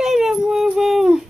at him, Woo Woo.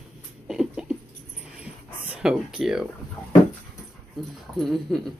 so cute.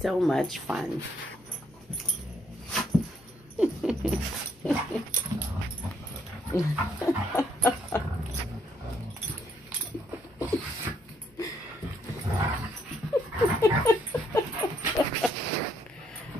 so much fun.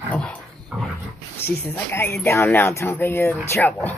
oh. She says, I got you down now, Tonka. You're in trouble.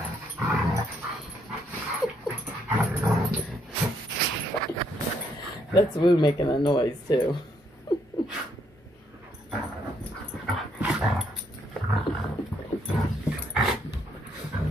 That's Woo making a noise, too.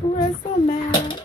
Wrestle match.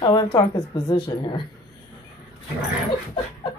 I love Tonka's position here.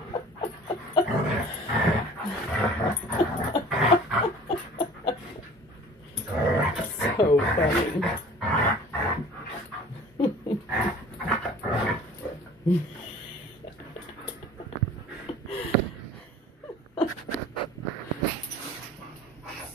so funny.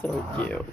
so cute.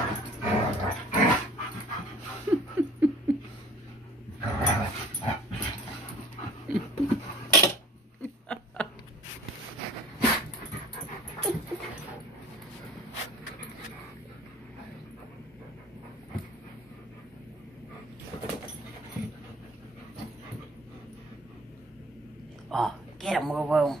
Oh, get him, Woo Woo.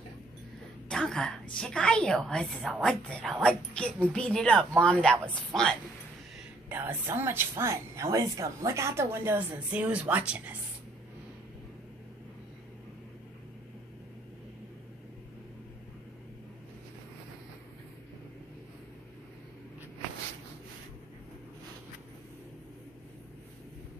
Tonka, she got you. I said, I liked it. I liked getting beaten up, Mom. That was fun. That was so much fun. Now we're just going to look out the windows and see who's watching us.